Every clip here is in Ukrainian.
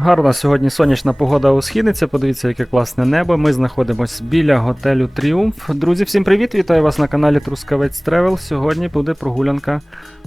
Гарна сьогодні сонячна погода у східниці. Подивіться, яке класне небо. Ми знаходимося біля готелю Тріумф. Друзі, всім привіт! Вітаю вас на каналі Трускавець Тревел. Сьогодні буде прогулянка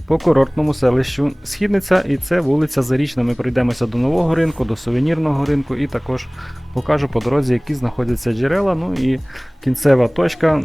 по курортному селищу Східниця, і це вулиця Зарічна. Ми пройдемося до нового ринку, до сувенірного ринку, і також покажу по дорозі, які знаходяться джерела. Ну і кінцева точка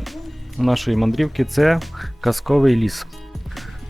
нашої мандрівки це казковий ліс.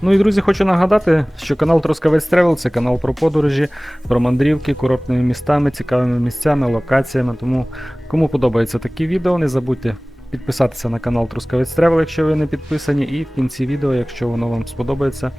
Ну і друзі, хочу нагадати, що канал Трускавець Тревел це канал про подорожі, про мандрівки курортними містами, цікавими місцями, локаціями. Тому кому подобаються такі відео, не забудьте підписатися на канал Трускавець Тревел, якщо ви не підписані, і в кінці відео, якщо воно вам сподобається,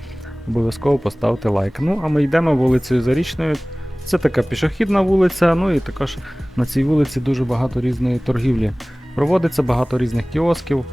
обов'язково поставте лайк. Ну а ми йдемо вулицею Зарічною. Це така пішохідна вулиця, ну і також на цій вулиці дуже багато різної торгівлі. Проводиться багато різних кіосків,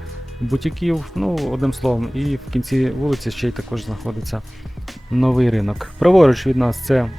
бутіків, ну, одним словом, і в кінці вулиці ще й також знаходиться новий ринок. Праворуч від нас це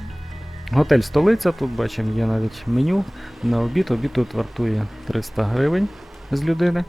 готель столиця. Тут бачимо є навіть меню на обід. Обід тут вартує 300 гривень з людини.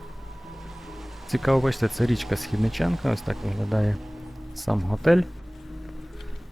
Цікаво, бачите, це річка Східниченка, ось так виглядає сам готель.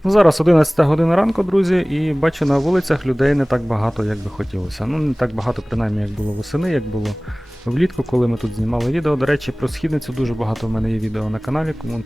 Ну, зараз 11 година ранку, друзі, і бачу на вулицях людей не так багато, як би хотілося. Ну, не так багато, принаймні, як було восени, як було влітку, коли ми тут знімали відео. До речі, про східницю дуже багато в мене є відео на каналі. Кому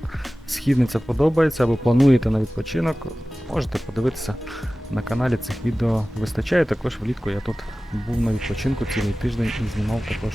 східниця подобається або плануєте на відпочинок, можете подивитися на каналі цих відео вистачає. Також влітку я тут був на відпочинку цілий тиждень і знімав також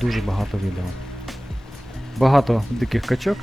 дуже багато відео. Багато диких качок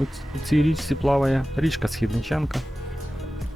у цій річці плаває, річка Східниченка.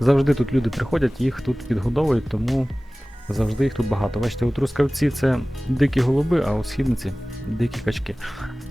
Завжди тут люди приходять, їх тут підгодовують, тому завжди їх тут багато. Бачите, у Трускавці це дикі голуби, а у східниці дикі качки.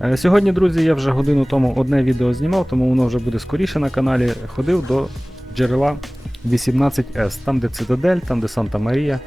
Е, Сьогодні, друзі, я вже годину тому одне відео знімав, тому воно вже буде скоріше на каналі. Ходив до джерела 18С, там де Цитадель, там де Санта Марія.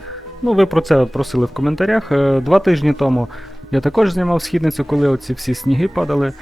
Ну, ви про це просили в коментарях. Е, Два тижні тому я також знімав східницю, коли оці всі сніги падали.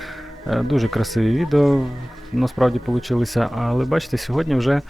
Е, Дуже красиві відео насправді получилися, але бачите, сьогодні вже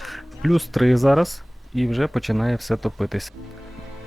плюс 3 зараз і вже починає все топитись.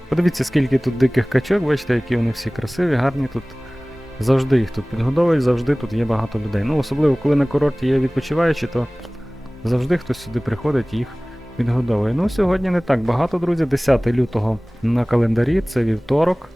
Подивіться, скільки тут диких качок, бачите, які вони всі красиві, гарні тут. Завжди їх тут підгодовують, завжди тут є багато людей. Ну, особливо, коли на курорті є відпочиваючі, то завжди хтось сюди приходить і їх підгодовує. Ну, сьогодні не так багато, друзі. 10 лютого на календарі, це вівторок.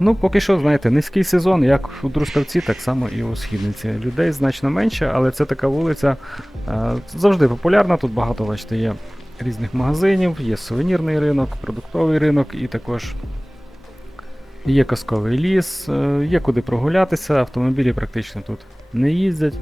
Ну, поки що, знаєте, низький сезон, як у Трускавці, так само і у Східниці. Людей значно менше, але це така вулиця е, завжди популярна. Тут багато, бачите, є різних магазинів, є сувенірний ринок, продуктовий ринок і також є казковий ліс, е, є куди прогулятися, автомобілі практично тут не їздять.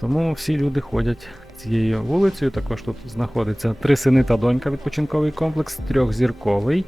Тому всі люди ходять цією вулицею. Також тут знаходиться три сини та донька відпочинковий комплекс, трьохзірковий.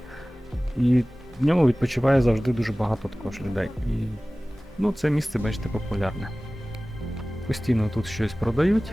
І в ньому відпочиває завжди дуже багато також людей. І ну, це місце, бачите, популярне. Постійно тут щось продають.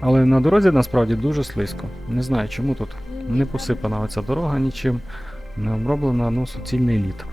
Але на дорозі насправді дуже слизько. Не знаю, чому тут не посипана оця дорога нічим, не оброблена, ну, суцільний лід.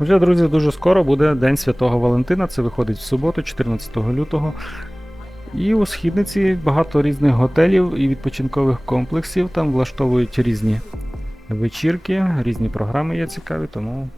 Вже, друзі, дуже скоро буде День Святого Валентина, це виходить в суботу, 14 лютого. І у східниці багато різних готелів і відпочинкових комплексів. Там влаштовують різні вечірки, різні програми є цікаві, тому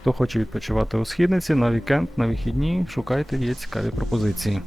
хто хоче відпочивати у східниці на вікенд, на вихідні, шукайте, є цікаві пропозиції.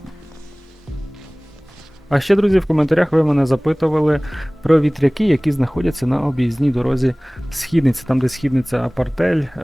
А ще, друзі, в коментарях ви мене запитували про вітряки, які знаходяться на об'їзній дорозі Східниці, там де східниця Апартель. Е,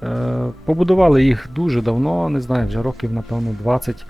побудували їх дуже давно, не знаю, вже років, напевно, 20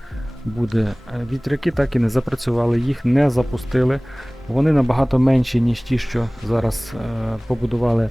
буде. Е, Вітряки так і не запрацювали, їх не запустили. Вони набагато менші, ніж ті, що зараз е, побудували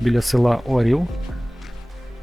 біля села Орів.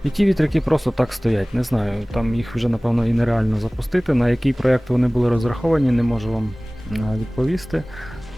І ті вітряки просто так стоять. Не знаю, там їх вже, напевно, і нереально запустити. На який проєкт вони були розраховані, не можу вам е, відповісти.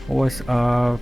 Ось, а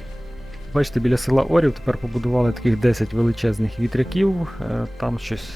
бачите, біля села Орів тепер побудували таких 10 величезних вітряків. Там щось.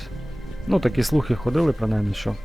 Ну, такі слухи ходили, принаймні, що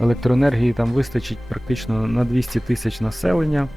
електроенергії там вистачить практично на 200 тисяч населення.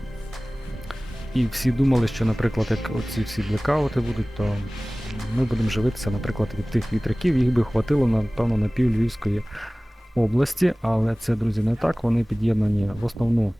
І всі думали, що, наприклад, як оці всі блекаути будуть, то ми будемо живитися, наприклад, від тих вітряків, їх би хватило, напевно, на пів Львівської області, але це, друзі, не так. Вони під'єднані в основну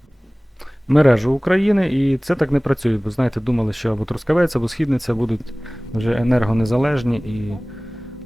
мережу України, і це так не працює, бо знаєте, думали, що або Трускавець, або Східниця будуть вже енергонезалежні. І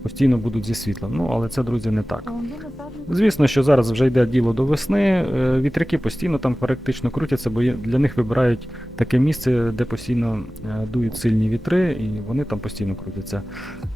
постійно будуть зі світлом. Ну, але це, друзі, не так. Звісно, що зараз вже йде діло до весни. е, Вітряки постійно там практично крутяться, бо для них вибирають таке місце, де постійно е, дують сильні вітри, і вони там постійно крутяться.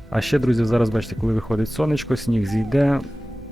А ще, друзі, зараз бачите, коли виходить сонечко, сніг зійде,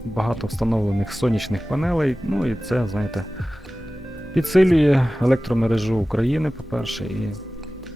багато встановлених сонячних панелей. Ну і це, знаєте, підсилює електромережу України, по-перше, і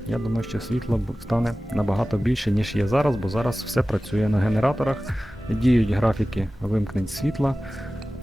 я думаю, що світло стане набагато більше, ніж є зараз, бо зараз все працює на генераторах, діють графіки вимкнень світла.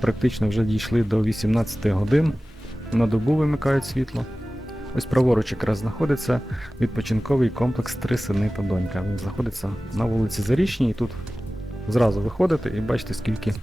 Практично вже дійшли до 18 годин. На добу вимикають світло. Ось праворуч якраз знаходиться відпочинковий комплекс Три сини та донька. Він знаходиться на вулиці Зарічній, і тут зразу виходите і бачите, скільки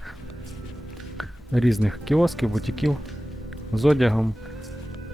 різних кіосків, бутіків з одягом,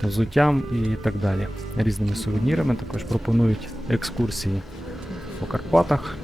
взуттям і так далі. Різними сувенірами також пропонують екскурсії по Карпатах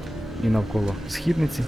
і навколо східниці.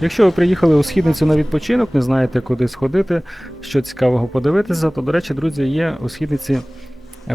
Якщо ви приїхали у східницю на відпочинок, не знаєте, куди сходити, що цікавого подивитися, то, до речі, друзі, є у східниці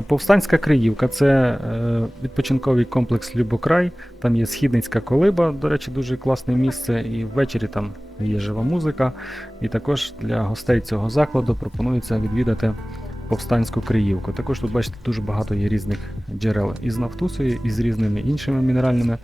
Повстанська Криївка. Це е, відпочинковий комплекс Любокрай. Там є східницька колиба, до речі, дуже класне місце. І ввечері там є жива музика. І також для гостей цього закладу пропонується відвідати повстанську Криївку. Також тут бачите, дуже багато є різних джерел із нафтусою, і з різними іншими мінеральними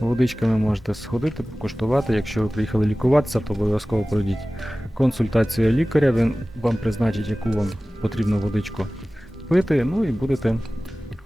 водичками можете сходити, покуштувати. Якщо ви приїхали лікуватися, то обов'язково пройдіть консультацію лікаря. Він вам призначить, яку вам потрібну водичку пити, ну і будете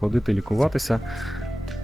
ходити лікуватися.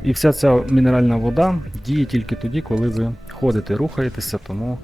І вся ця мінеральна вода діє тільки тоді, коли ви ходите, рухаєтеся, тому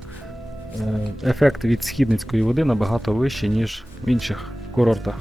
е, ефект від східницької води набагато вищий, ніж в інших курортах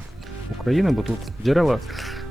України, бо тут джерела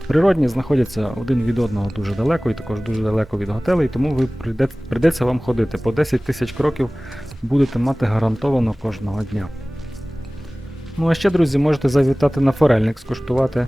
природні знаходяться один від одного дуже далеко і також дуже далеко від готелей, тому ви прийде, прийдеться вам ходити. По 10 тисяч кроків будете мати гарантовано кожного дня. Ну а ще, друзі, можете завітати на форельник, скуштувати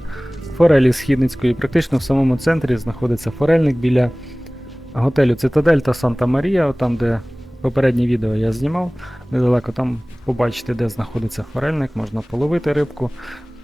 форелі Східницької. Практично в самому центрі знаходиться форельник біля готелю Цитадель та Санта Марія, там де попереднє відео я знімав. Недалеко там побачите, де знаходиться форельник, можна половити рибку.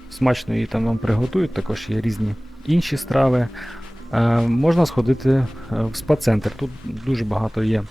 Смачно її там вам приготують, також є різні інші страви. Е, можна сходити е, в спа-центр. Тут дуже багато є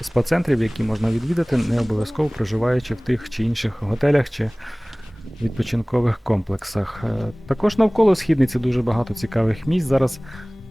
спа-центрів, які можна відвідати, не обов'язково проживаючи в тих чи інших готелях чи відпочинкових комплексах. Е, Також навколо східниці дуже багато цікавих місць. Зараз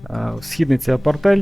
е, в східниці Апартель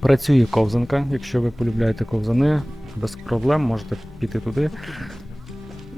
працює ковзанка. Якщо ви полюбляєте ковзани, без проблем можете піти туди.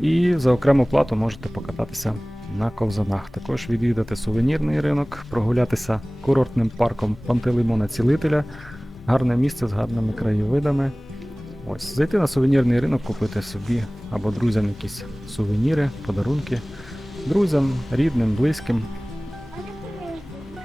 І за окрему плату можете покататися на ковзанах. Також відвідати сувенірний ринок, прогулятися курортним парком Пантелеймона Цілителя. Гарне місце з гарними краєвидами. Ось, зайти на сувенірний ринок, купити собі або друзям якісь сувеніри, подарунки. Друзям, рідним, близьким.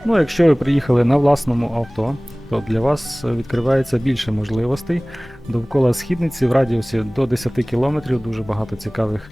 Ну, якщо ви приїхали на власному авто, то для вас відкривається більше можливостей. Довкола східниці в радіусі до 10 км дуже багато цікавих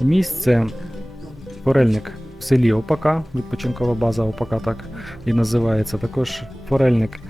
місць. Це форельник в селі Опака, відпочинкова база Опака так і називається. Також форельник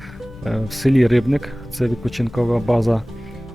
е, в селі Рибник, це відпочинкова база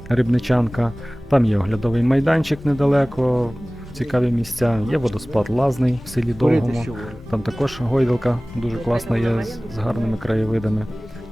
Рибничанка. Там є оглядовий майданчик недалеко, цікаві місця. Є водоспад Лазний в селі Довгому. Там також гойдалка дуже класна є з, гарними краєвидами.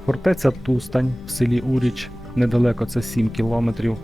Фортеця Тустань в селі Уріч, недалеко це 7 кілометрів.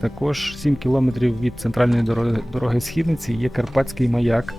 Також 7 кілометрів від центральної дороги, дороги Східниці є Карпатський маяк.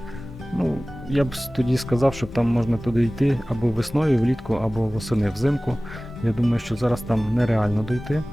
Ну, я б тоді сказав, що там можна туди йти або весною, влітку, або восени взимку. Я думаю, що зараз там нереально дойти.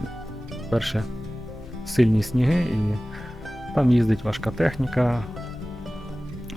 Перше, сильні сніги і там їздить важка техніка,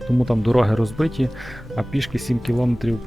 тому там дороги розбиті, а пішки 7 кілометрів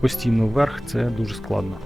постійно вверх це дуже складно.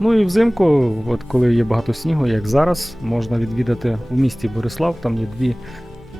Ну і взимку, от коли є багато снігу, як зараз, можна відвідати у місті Борислав. Там є дві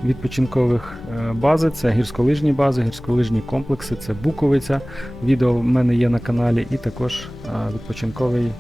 відпочинкових е, бази: це гірськолижні бази, гірськолижні комплекси, це Буковиця. Відео в мене є на каналі, і також е, відпочинковий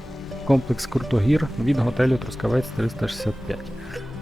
комплекс Крутогір від готелю Трускавець 365.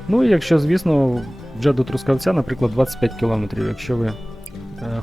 Ну і якщо, звісно, вже до Трускавця, наприклад, 25 кілометрів. Якщо ви е,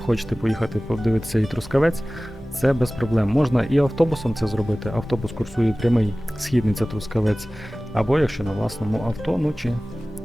хочете поїхати подивитися і Трускавець, це без проблем. Можна і автобусом це зробити. Автобус курсує прямий східниця Трускавець, або якщо на власному авто, ну чи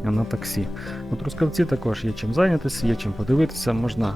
на таксі. У Трускавці також є чим зайнятися, є чим подивитися. Можна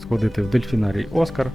сходити в дельфінарій Оскар.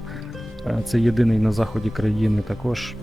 Е, Це єдиний на заході країни. Також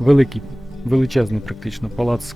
великий величезний практично палац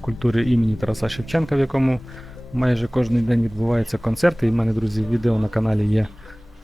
культури імені Тараса Шевченка, в якому майже кожен день відбуваються концерти. І в мене, друзі, відео на каналі є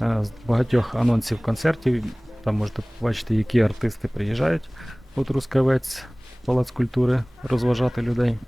е, з багатьох анонсів концертів. Там можете побачити, які артисти приїжджають у Трускавець, Палац культури, розважати людей.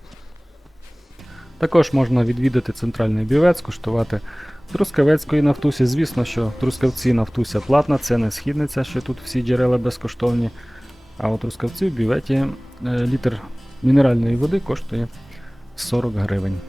Також можна відвідати центральний бювет, скуштувати Трускавецької нафтусі. Звісно, що Трускавці нафтуся платна, це не східниця, що тут всі джерела безкоштовні. А у Трускавці в бюветі е, літр мінеральної води коштує 40 гривень.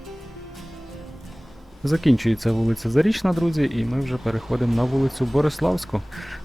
Закінчується вулиця Зарічна, друзі, і ми вже переходимо на вулицю Бориславську.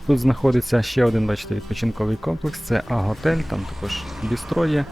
Тут знаходиться ще один, бачите, відпочинковий комплекс, це А-готель, там також бістро є,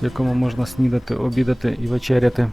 в якому можна снідати, обідати і вечеряти.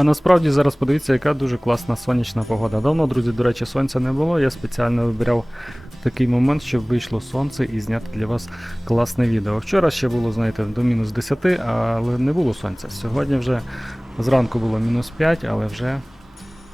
А насправді зараз подивіться, яка дуже класна сонячна погода. Давно, друзі, до речі, сонця не було. Я спеціально вибирав такий момент, щоб вийшло сонце і зняти для вас класне відео. Вчора ще було, знаєте, до мінус 10, але не було сонця. Сьогодні вже зранку було мінус 5, але вже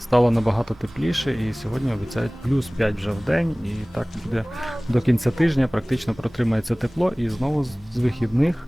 стало набагато тепліше, і сьогодні обіцяють плюс 5 вже в день, і так буде до кінця тижня, практично протримається тепло, і знову з- вихідних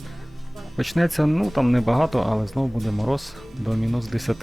почнеться, ну там небагато, але знову буде мороз до мінус 10.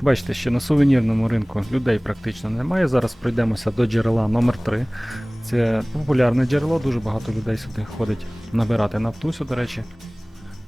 Бачите, що на сувенірному ринку людей практично немає. Зараз пройдемося до джерела номер 3 Це популярне джерело, дуже багато людей сюди ходить набирати нафтусю, до речі.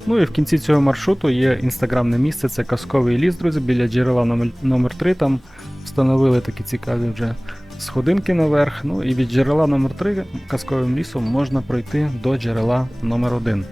Ну і в кінці цього маршруту є інстаграмне місце, це казковий ліс, друзі, біля джерела номер, номер 3 Там встановили такі цікаві вже сходинки наверх. Ну і від джерела номер 3 казковим лісом можна пройти до джерела номер 1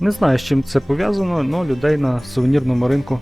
Не знаю, з чим це пов'язано, але людей на сувенірному ринку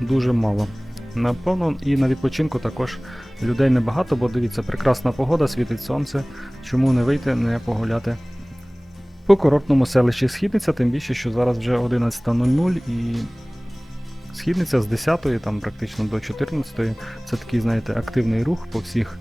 дуже мало. Напевно, і на відпочинку також людей небагато, бо дивіться, прекрасна погода, світить сонце. Чому не вийти, не погуляти по курортному селищі Східниця, тим більше, що зараз вже 11.00 і Східниця з 10 там практично до 14 це такий, знаєте, активний рух по всіх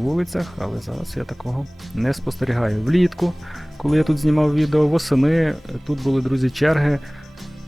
вулицях, але зараз я такого не спостерігаю. Влітку, коли я тут знімав відео восени, тут були, друзі, черги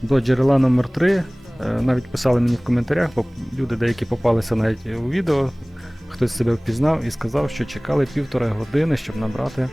до джерела номер 3 Е, Навіть писали мені в коментарях, бо люди деякі попалися навіть у відео, хтось себе впізнав і сказав, що чекали півтори години, щоб набрати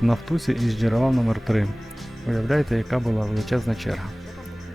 нафтусі із джерела номер 3 Уявляєте, яка була величезна черга.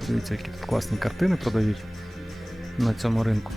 Дивіться, які тут класні картини продають на цьому ринку.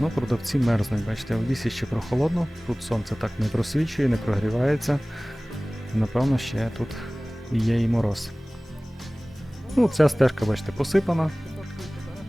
Ну, продавці мерзнуть, бачите, в лісі ще прохолодно, тут сонце так не просвічує, не прогрівається. Напевно, ще тут є і мороз. Ну, ця стежка, бачите, посипана.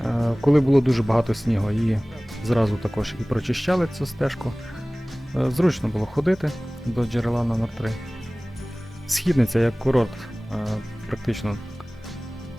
Е, Коли було дуже багато снігу, її зразу також і прочищали цю стежку. Е, Зручно було ходити до джерела номер 3 Східниця як курорт е, практично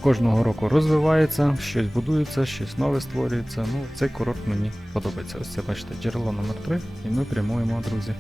кожного року розвивається, щось будується, щось нове створюється. Ну, цей курорт мені подобається. Ось це бачите, джерело номер 3 і ми прямуємо, друзі,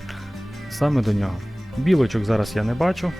саме до нього. Білочок зараз я не бачу,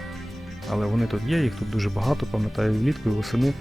але вони тут є, їх тут дуже багато, пам'ятаю, влітку і восени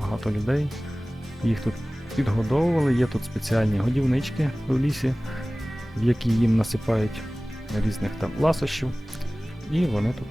багато людей. Їх тут підгодовували, є тут спеціальні годівнички в лісі, в які їм насипають різних там ласощів, і вони тут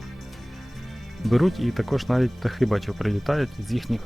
беруть і також навіть птахи бачив, прилітають з їхніх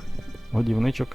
годівничок,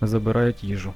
забирають їжу.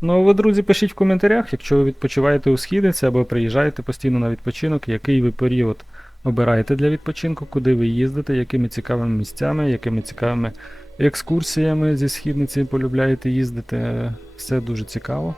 Ну а ви, друзі, пишіть в коментарях, якщо ви відпочиваєте у східниці або приїжджаєте постійно на відпочинок, який ви період обираєте для відпочинку, куди ви їздите, якими цікавими місцями, якими цікавими екскурсіями зі східниці полюбляєте їздити. Все дуже цікаво.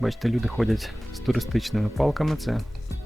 Бачите, люди ходять з туристичними палками, це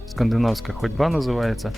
скандинавська ходьба називається.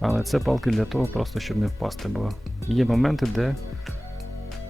Але це палки для того, просто щоб не впасти, бо є моменти, де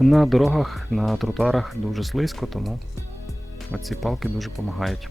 на дорогах, на тротуарах дуже слизько, тому ці палки дуже допомагають.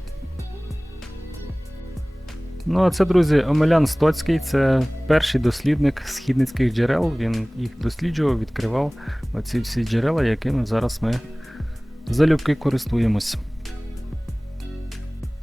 Ну а це, друзі, Омелян Стоцький, це перший дослідник східницьких джерел. Він їх досліджував, відкривав оці всі джерела, якими зараз ми залюбки користуємось.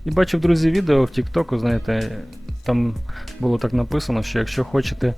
І бачив, друзі, відео в Тіктоку, знаєте, там було так написано, що якщо хочете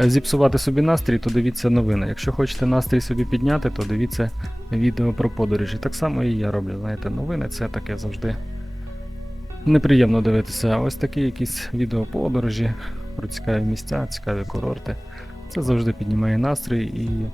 е, зіпсувати собі настрій, то дивіться новини. Якщо хочете настрій собі підняти, то дивіться відео про подорожі. Так само і я роблю. Знаєте, новини це таке завжди неприємно дивитися. Ось такі якісь відео подорожі, про цікаві місця, цікаві курорти. Це завжди піднімає настрій і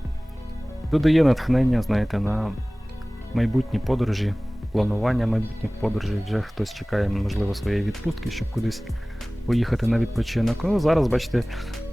додає натхнення, знаєте, на майбутні подорожі, планування майбутніх подорожей. Вже хтось чекає, можливо, своєї відпустки, щоб кудись поїхати на відпочинок. Ну, зараз, бачите,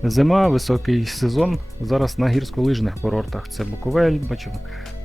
зима, високий сезон. Зараз на гірськолижних курортах. Це Буковель, бачив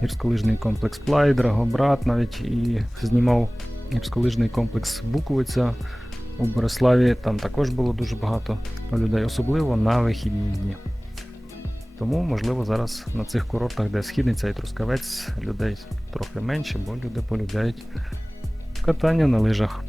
гірськолижний комплекс Плай, Драгобрат навіть і знімав гірськолижний комплекс Буковиця у Бориславі. Там також було дуже багато людей, особливо на вихідні дні. Тому, можливо, зараз на цих курортах, де східниця і трускавець, людей трохи менше, бо люди полюбляють катання на лижах.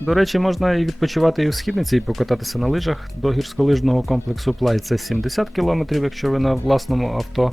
До речі, можна і відпочивати і в східниці, і покататися на лижах. До гірськолижного комплексу Плай це 70 км, якщо ви на власному авто.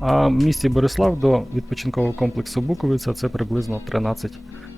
А в місті Борислав до відпочинкового комплексу Буковиця це приблизно 13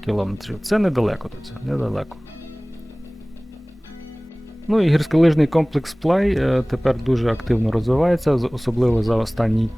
км. Це недалеко, друзі, недалеко. Ну і гірськолижний комплекс Плай е, тепер дуже активно розвивається, особливо за останній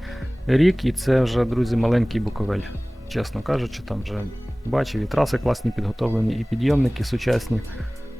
рік, і це вже, друзі, маленький Буковель. Чесно кажучи, там вже бачив і траси класні підготовлені, і підйомники сучасні.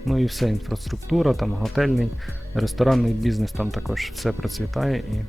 Ну і вся інфраструктура, там готельний, ресторанний бізнес там також все процвітає і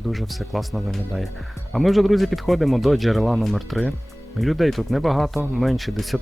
дуже все класно виглядає. А ми вже, друзі, підходимо до джерела номер 3 Людей тут небагато, менше 10.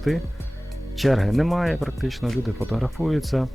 Черги немає практично, люди фотографуються.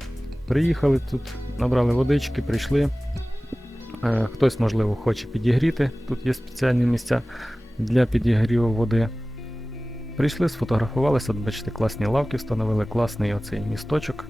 Приїхали тут, набрали водички, прийшли. Е, Хтось, можливо, хоче підігріти. Тут є спеціальні місця для підігріву води. Прийшли, сфотографувалися, от бачите, класні лавки встановили, класний оцей місточок,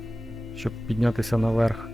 щоб піднятися наверх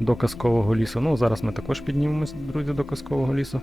до казкового лісу. Ну, зараз ми також піднімемось, друзі, до казкового лісу.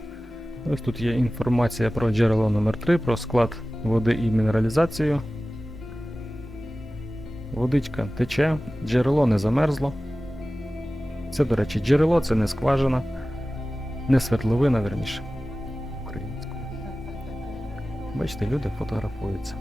Ось тут є інформація про джерело номер 3 про склад води і мінералізацію. Водичка тече, джерело не замерзло. Це, до речі, джерело, це не скважина, не свердловина, верніше. Українською. Бачите, люди фотографуються.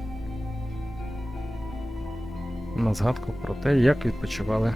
На згадку про те, як відпочивали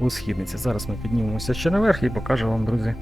у східниці. Зараз ми піднімемося ще наверх і покажу вам, друзі,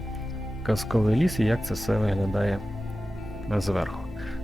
казковий ліс і як це все виглядає зверху.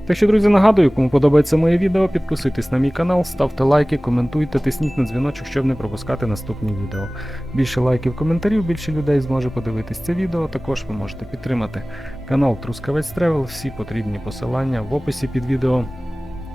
Так що, друзі, нагадую, кому подобається моє відео, підписуйтесь на мій канал, ставте лайки, коментуйте, тисніть на дзвіночок, щоб не пропускати наступні відео. Більше лайків, коментарів, більше людей зможе подивитись це відео. Також ви можете підтримати канал Трускавець Тревел, всі потрібні посилання в описі під відео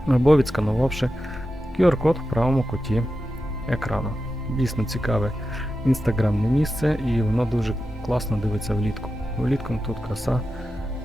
або відсканувавши QR-код в правому куті екрану. Дійсно цікаве інстаграмне місце і воно дуже класно дивиться влітку. Влітком тут краса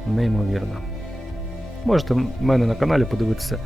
неймовірна. Можете в мене на каналі подивитися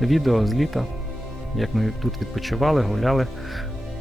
відео з літа, як ми тут відпочивали, гуляли.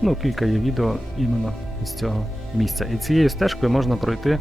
Ну, кілька є відео іменно з цього місця. І цією стежкою можна пройти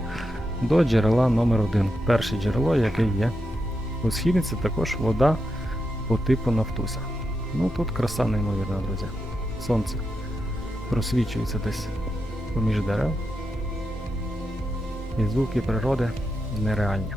до джерела номер 1 Перше джерело, яке є у східниці, також вода по типу Нафтуса. Ну тут краса неймовірна, друзі. Сонце просвічується десь поміж дерев. І звуки природи нереальні.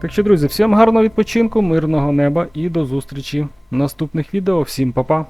Так що, друзі, всім гарного відпочинку, мирного неба і до зустрічі в наступних відео. Всім па-па!